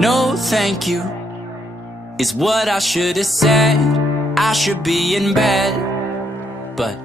No thank you is what I should have said. I should be in bed, but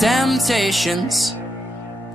temptations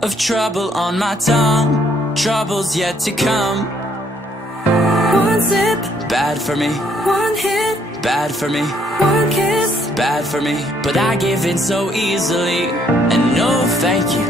of trouble on my tongue, troubles yet to come. One sip, Bad for me, one hit, bad for me, one kiss. bad for me. But I give in so easily, and no thank you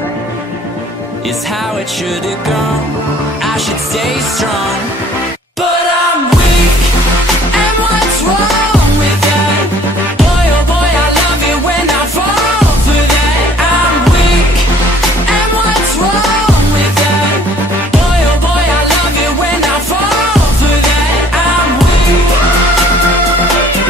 is how it should have gone. I should stay strong,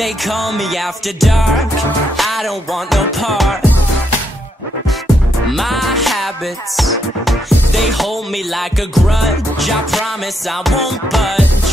They call me after dark. I don't want no part. My habits, they hold me like a grudge. I promise I won't budge.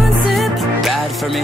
One sip, Bad for me,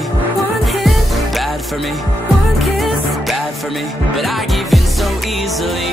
one hit, bad for me. one kiss. bad for me, but I give in so easily.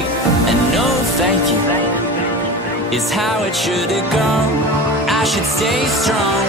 And no thank you is how it should have gone. I should stay strong,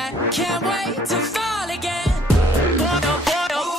that. Can't wait to fall again. Boy, oh, oh.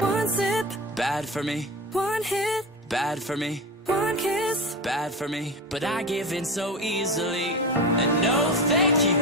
One sip, Bad for me, one hit, bad for me. one kiss. bad for me, but I give in so easily. And no thank you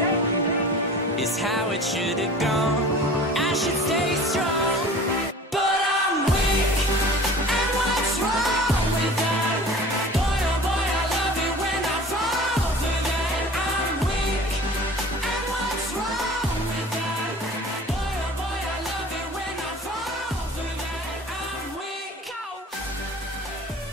is how it should have gone. I should stay strong,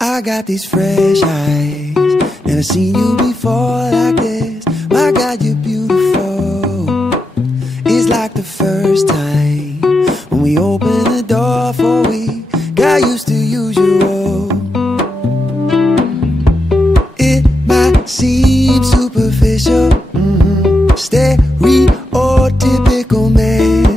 I got these fresh eyes. Never seen you before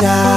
fresh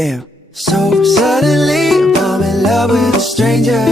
damn. So suddenly, I'm in love with a stranger.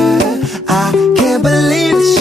I can't believe that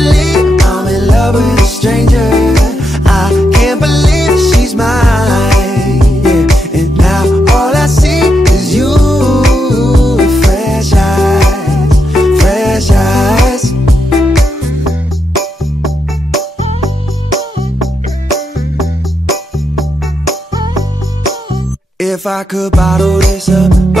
if I could bottle this up